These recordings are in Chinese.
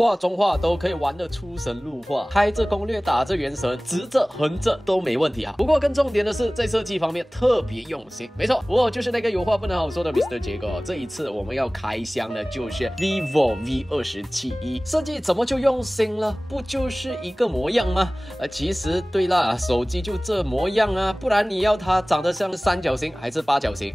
画中画都可以玩得出神入化，开着攻略，打着原神，直着横着都没问题啊。不过更重点的是在设计方面特别用心。没错，我就是那个有话不能好说的 Mr. 杰哥。这一次我们要开箱的就是 vivo V 二十七一，设计怎么就用心了？不就是一个模样吗？呃，其实对啦，手机就这模样啊，不然你要它长得像三角形还是八角形？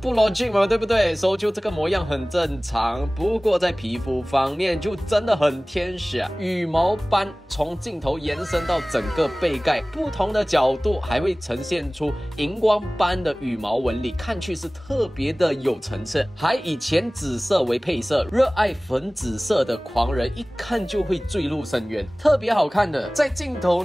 不 logic 嘛，对不对？所以就这个模样很正常。不过在皮肤方面就真的很天使啊，羽毛斑从镜头延伸到整个背盖，不同的角度还会呈现出荧光斑的羽毛纹理，看去是特别的有层次。还以浅紫色为配色，热爱粉紫色的狂人一看就会坠入深渊，特别好看的。在镜头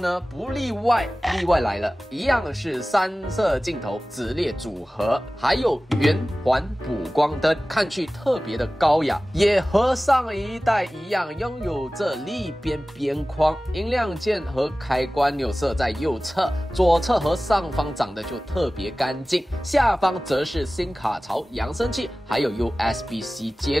呢不例外，例外来了，一样是三色镜头直列组合，还有圆环补光灯，看去特别的高雅，也和上一代一样拥有这立边边框，音量键和开关钮设在右侧，左侧和上方长得就特别干净，下方则是新卡槽、扬声器，还有 USB-C 接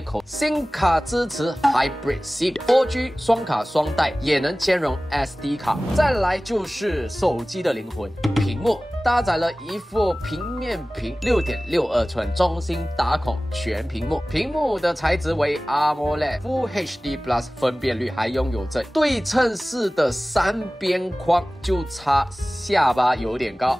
口，新卡支持 Hybrid SIM，4G 双卡双待，也能兼容 SD 卡。再来就是手机的灵魂，屏幕。搭载了一副平面屏，六点六二寸中心打孔全屏幕，屏幕的材质为 AMOLED Full HD Plus，分辨率还拥有着对称式的三边框，就差下巴有点高，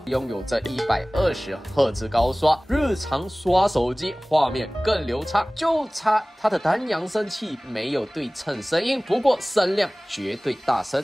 拥有着一百二十赫兹高刷，日常刷手机画面更流畅，就差它的单扬声器没有对称声音，不过声量绝对大声。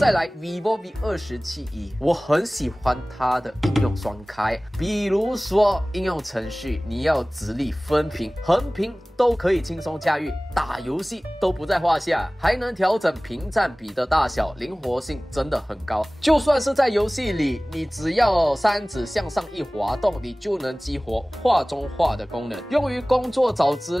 再来，vivo V 二十七 E，，我很喜欢它的应用双开，比如说应用程序，你要直立分屏、横屏都可以轻松驾驭，打游戏都不在话下，还能调整屏占比的大小，灵活性真的很高。就算是在游戏里，你只要三指向上一滑动，你就能激活画中画的功能。用于工作找资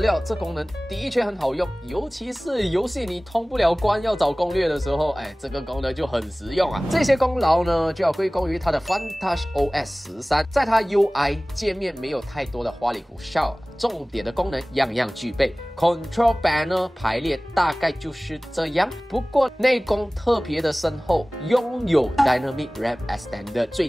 料，这功能的确很好用，尤其是游戏你通不了关要找攻略的时候，哎，这个功能。就很实用啊！这些功劳呢，就要归功于它的 Fantas OS 十三，在它 UI 界面没有太多的花里胡哨，重点的功能样样具备。Control Panel 排列大概就是这样，不过内功特别的深厚，拥有 Dynamic RAM Extender，最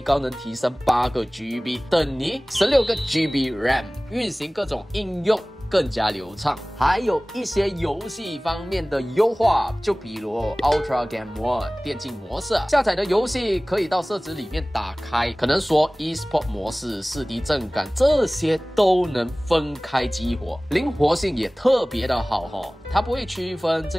高能提升八个 GB，等于十六个 GB RAM，运行各种应用。更加流畅，还有一些游戏方面的优化，就比如 Ultra Game Mode 电竞模式，下载的游戏可以到设置里面打开，可能说 eSport 模式、四 D 震感这些都能分开激活，灵活性也特别的好哈。它不会区分这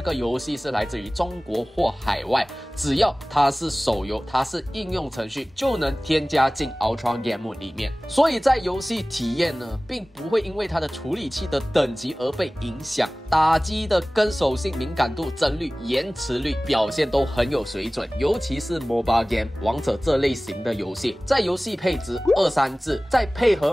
个游戏是来自于中国或海外，只要它是手游，它是应用程序，就能添加进 Ultra Game 里面。所以在游戏体验呢，并不会因为它的处理器的等级而被影响。打击的跟手性、敏感度、帧率、延迟率表现都很有水准，尤其是 Mobile Game 王者这类型的游戏，在游戏配置二三字，再配合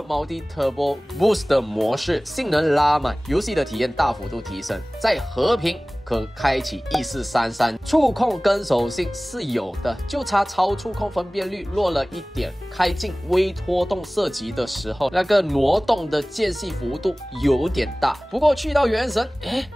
Multi Turbo Boost 的模式，性能拉满，游戏的体验大幅度提升。在和平可开启一四三三，触控跟手性是有的，就差超触控分辨率弱了一点。开进微拖动射击的时候，那个挪动的间隙幅度有点大。不过去到原神，哎，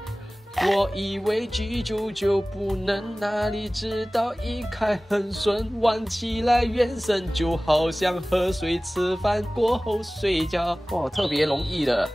我以为 G 九九不能，哪里知道一开很顺，玩起来原神就好像喝水吃饭过后睡觉，哇，特别容易的。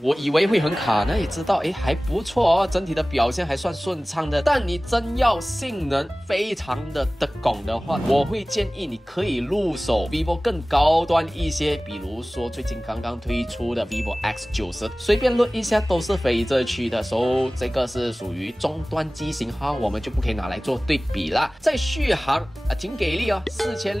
我以为会很卡，那也知道，哎，还不错哦，整体的表现还算顺畅的。但你真要性能非常的的拱的话，我会建议你可以入手 vivo 更高端一些，比如说最近刚刚推出的 vivo X 九十，随便论一下都是非这区的，所以这个是属于中端机型哈，我们就不可以拿来做对比啦。在续航啊，挺给力哦，四千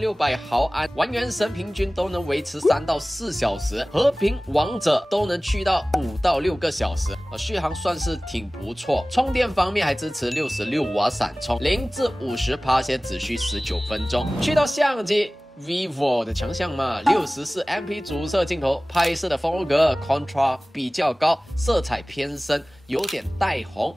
六百毫安，玩原神平均都能维持三到四小时，和平王者都能去到。五到六个小时，呃，续航算是挺不错。充电方面还支持六十六瓦闪充，零至五十趴先只需十九分钟。去到相机，vivo 的强项嘛，六十四 MP 主摄镜头，拍摄的风格 contrast 比较高，色彩偏深。有点带红，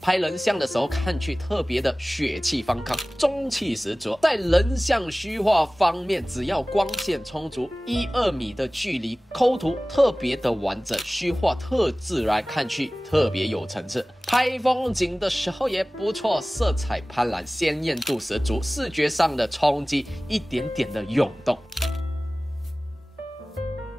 拍人像的时候看去特别的血气方刚，中气十足。在人像虚化方面，只要光线充足，一二米的距离，抠图特别的完整，虚化特自然，看去特别有层次。拍风景的时候也不错，色彩斑斓，鲜艳度十足，视觉上的冲击一点点的涌动。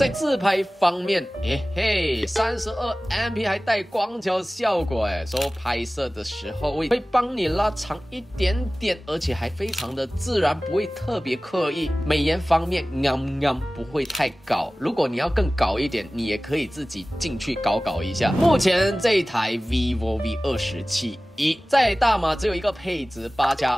在自拍方面，嘿嘿，三十二 MP 还带光焦效果，哎，说拍摄的时候会会帮你拉长一点点，而且还非常的自然，不会特别刻意。美颜方面，啱啱不会太搞。如果你要更搞一点，你也可以自己进去搞搞一下。目前这一台 vivo V 二十七。一在大码只有一个配置，八加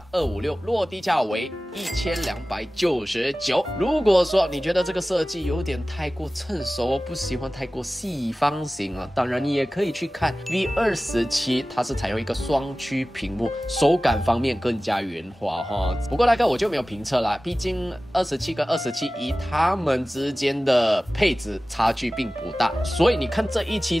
二五六，落地价为一千两百九十九。如果说你觉得这个设计有点太过成熟，不喜欢太过细方形啊，当然你也可以去看 V 二十七，它是采用一个双曲屏幕，手感方面更加圆滑哈。不过那个我就没有评测啦，毕竟二十七跟二十七一它们之间的配置差距并不大，所以你看这一期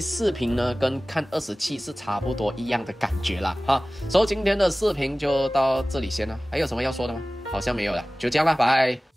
视频呢，跟看二十七是差不多一样的感觉啦。好，所以今天的视频就到这里先了。还有什么要说的吗？好像没有了，就这样了，拜。